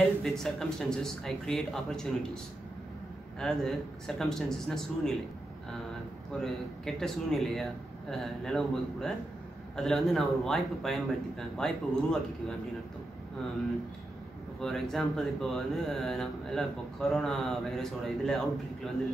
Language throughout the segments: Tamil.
Help with circumstances I create opportunities அதாவது சர்க்கம்ஸ்டன்சஸ்னால் சூழ்நிலை. ஒரு கெட்ட சூழ்நிலையை நிலவும் போது கூட அதில் வந்து நான் ஒரு வாய்ப்பு பயன்படுத்திப்பேன் வாய்ப்பை உருவாக்கிக்குவேன் அப்படின்னு அர்த்தம். ஃபார் எக்ஸாம்பிள் இப்போ வந்து நம்ம எல்லாம் இப்போ கொரோனா வைரஸோட இதில் அவுட் பிரேக்கில் வந்து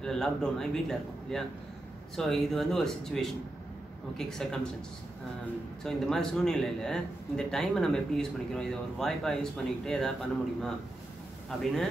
இல்லை லாக்டவுன் ஆகி வீட்டில் இருக்கோம் இல்லையா? ஸோ இது வந்து ஒரு சுச்சுவேஷன் ஓகே சர்க்கம்ஸ்டன்ஸ் ஸோ இந்த மாதிரி சூழ்நிலையில் இந்த டைமை நம்ம எப்படி யூஸ் பண்ணிக்கிறோம்? இதை ஒரு வாய்ப்பாக யூஸ் பண்ணிக்கிட்டு எதாவது பண்ண முடியுமா? அப்படின்னு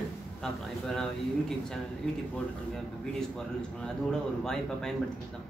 பார்க்கலாம். இப்போ நான் யூடியூப் சேனல் யூடியூப் போட்டுட்ருக்கேன். இப்போ வீடியோஸ் போடுறேன்னு வச்சுக்கோங்களேன். அது கூட ஒரு வாய்ப்பாக பயன்படுத்திக்கிட்டு தான்.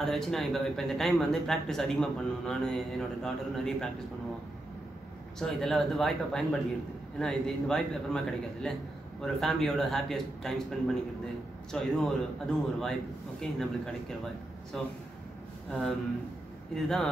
அதை வச்சு நான் இப்போ இப்போ இந்த டைம் வந்து ப்ராக்டிஸ் அதிகமாக பண்ணணும் நான் என்னோட டாட்டரும் நிறைய ப்ராக்டிஸ் பண்ணுவோம். ஸோ இதெல்லாம் வந்து வாய்ப்பை பயன்படுத்திக்கிறது. ஏன்னா இது இந்த வாய்ப்பு அப்புறமா கிடைக்காது இல்லை ஒரு ஃபேமிலியோட ஹாப்பியஸ்ட் டைம் ஸ்பெண்ட் பண்ணிக்கிறது. ஸோ இதுவும் ஒரு அதுவும் ஒரு வாய்ப்பு. ஓகே நம்மளுக்கு கிடைக்கிற வாய்ப்பு. ஸோ இதுதான்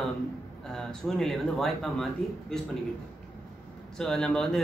சூழ்நிலையை வந்து வாய்ப்பாக மாற்றி யூஸ் பண்ணிக்கிட்டு. ஸோ நம்ம வந்து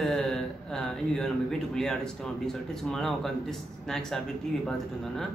ஐயோ நம்ம வீட்டுக்குள்ளேயே அடைச்சிட்டோம் அப்படின்னு சொல்லிட்டு சும்மாலாம் உட்காந்துட்டு ஸ்நாக்ஸ் சாப்பிட்டு டிவி பார்த்துட்டு இருந்தோன்னா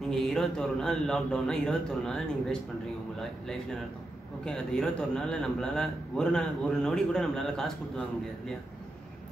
நீங்கள் இருபத்தொரு நாள் லாக்டவுன்னா இருபத்தொரு நாள் நீங்கள் வேஸ்ட் பண்ணுறீங்க உங்கள் லை லைஃப்பில் அர்த்தம். ஓகே அந்த இருபத்தொரு நாளில் நம்மளால் ஒரு நாள் ஒரு நொடி கூட நம்மளால் காசு கொடுத்து வாங்க முடியாது இல்லையா?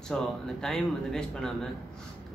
ஸோ அந்த டைம் வந்து வேஸ்ட் பண்ணாமல்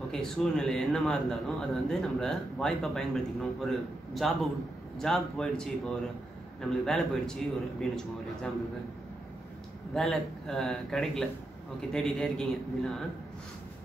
ஓகே சூழ்நிலை என்னமாக இருந்தாலும் அது வந்து நம்மளை வாய்ப்பாக பயன்படுத்திக்கணும். ஒரு ஜாப் ஜாப் போயிடுச்சு இப்போ ஒரு நம்மளுக்கு வேலை போயிடுச்சு ஒரு அப்படின்னு வச்சுக்கோங்க ஒரு எக்ஸாம்பிளுக்கு வேலை கிடைக்கல. ஓகே தேடிட்டே இருக்கீங்க அப்படின்னா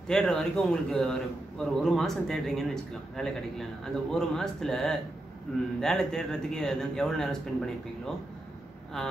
தேடுற வரைக்கும் உங்களுக்கு ஒரு ஒரு ஒரு மாதம் தேடுறீங்கன்னு வச்சுக்கலாம். வேலை கிடைக்கலன்னா. அந்த ஒரு மாதத்தில் வேலை தேடுறதுக்கு எது- எவ்வளோ நேரம் ஸ்பெண்ட் பண்ணியிருப்பீங்களோ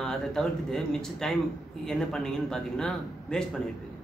அதை தவிர்த்துட்டு மிச்ச டைம் என்ன பண்ணீங்கன்னு பார்த்தீங்கன்னா வேஸ்ட் பண்ணியிருப்பீங்க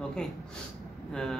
ஓகே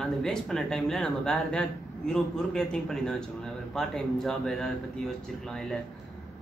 அந்த வேஸ்ட் பண்ண டைமில் நம்ம வேறு எதாவது இரு உருப்படியாக திங்க் பண்ணி தான் வச்சுக்கோங்களேன். ஒரு பார்ட் டைம் ஜாப் ஏதாவது பற்றி யோசிச்சிருக்கலாம். இல்லை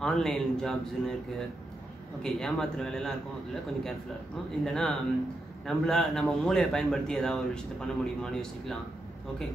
ஆன்லைன் ஜாப்ஸ்னு இருக்குது ஓகே ஏமாத்துற வேலையெல்லாம் இருக்கும். அதில் கொஞ்சம் கேர்ஃபுல்லாக இருக்கும் இல்லைன்னா நம்மளா நம்ம மூளையை பயன்படுத்தி ஏதாவது ஒரு விஷயத்த பண்ண முடியுமான்னு யோசிக்கலாம். ஓகே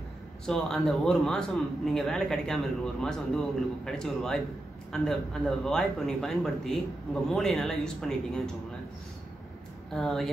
ஸோ அந்த ஒரு மாதம் நீங்கள் வேலை கிடைக்காம இருக்கிற ஒரு மாதம் வந்து உங்களுக்கு கிடைச்ச ஒரு வாய்ப்பு. அந்த அந்த வாய்ப்பை நீங்கள் பயன்படுத்தி உங்கள் மூளையை நல்லா யூஸ் பண்ணிட்டீங்கன்னு வச்சுக்கோங்களேன்.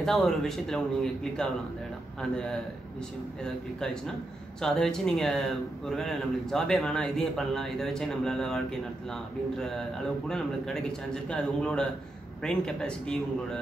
ஏதாவது ஒரு விஷயத்தில் நீங்கள் கிளிக் ஆகலாம் அந்த இடம். அந்த விஷயம் ஏதாவது கிளிக் ஆகிடுச்சுன்னா ஸோ அதை வச்சு நீங்கள் ஒருவேளை நம்மளுக்கு ஜாபே வேணாம் இதே பண்ணலாம். இதை வச்சே நம்மளால் வாழ்க்கையை நடத்தலாம் அப்படின்ற அளவு கூட நம்மளுக்கு கிடைக்க சான்ஸ் இருக்குது அது உங்களோட பிரெயின் கெப்பாசிட்டி உங்களோட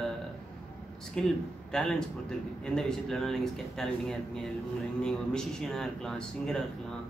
ஸ்கில் டேலண்ட்ஸ் பொறுத்துருக்கு எந்த விஷயத்துலலாம் நீங்கள் டேலண்டிங்காக இருப்பீங்க. உங்களுக்கு நீங்கள் ஒரு மியூசிஷியனாக இருக்கலாம் சிங்கராக இருக்கலாம்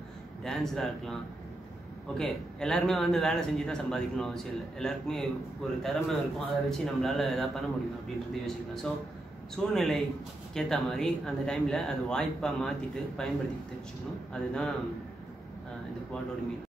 டான்ஸராக இருக்கலாம். ஓகே எல்லாருமே வந்து வேலை செஞ்சு தான் சம்பாதிக்கணும் அவசியம் இல்லை. எல்லாருக்குமே ஒரு திறமை இருக்கும். அதை வச்சு நம்மளால் எதாவது பண்ண முடியும் அப்படின்றது யோசிக்கலாம். ஸோ சூழ்நிலைக்கேற்ற மாதிரி அந்த டைமில் அது வாய்ப்பாக மாற்றிட்டு பயன்படுத்தி தெரிஞ்சுக்கணும். அதுதான் இந்த குவாண்டோட மீன்